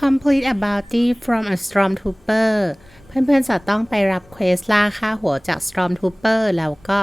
complete a bounty from a stormtrooper เพื่อนๆจะต้องไปรับเควสล่าค่าหัวจาก stormtrooper แล้วก็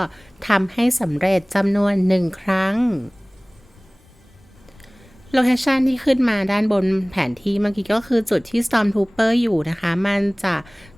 ทำให้สำเร็จจำนวนหนึ่งครั้ง โลเคชันที่ขึ้นมาด้านบนแผนที่เมื่อกี้ก็คือจุดที่ Stormtrooper อยู่นะคะ มันจะ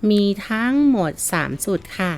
มีทั้งหมด 3 จุดค่ะ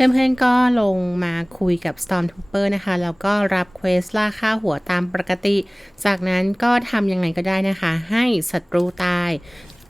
เพื่อนๆก็ลงมาคุยกับ Stormtrooper นะคะ แล้วก็รับเควสล่าค่าหัวตามปกติ จากนั้นก็ทำยังไงก็ได้นะคะ ให้ศัตรูตาย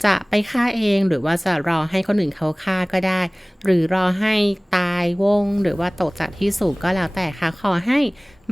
จะไปฆ่าเองหรือว่าจะรอให้คนอื่นเขาฆ่าก็ได้ หรือรอให้ตายวง หรือว่าตกจากที่สูงก็แล้วแต่ค่ะ ขอให้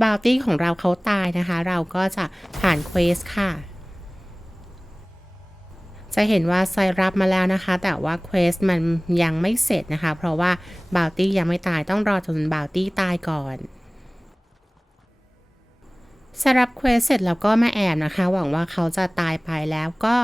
บาวตี้ของเราเขาตายนะคะ เราก็จะผ่านเควสค่ะ จะเห็นว่าไซรับมาแล้วนะคะ แต่ว่าเควสมันยังไม่เสร็จนะคะ เพราะว่าบาวตี้ยังไม่ตายต้องรอจนบาวตี้ตายก่อนสำหรับเควสเสร็จแล้วก็มาแอบนะคะ หวังว่าเขาจะตายไปแล้วก็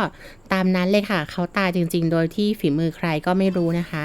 ตามนั้นเลยค่ะ เขาตายจริง ๆ โดยที่ฝีมือใครก็ไม่รู้นะคะ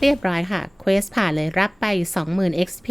เรียบร้อยค่ะเควสผ่านเลยรับไป 20,000 XP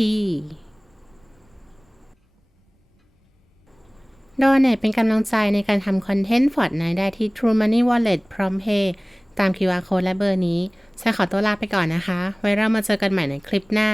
โดเนทเป็นกำลังใจในการทำคอนเทนต์ฟอร์ดไนได้ที่ True Money Wallet พร้อมเพย์ตาม QR Code และเบอร์นี้ฉันขอตัวลาไปก่อนนะคะ ไว้เรามาเจอกันใหม่ในคลิปหน้า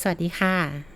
สวัสดีค่ะ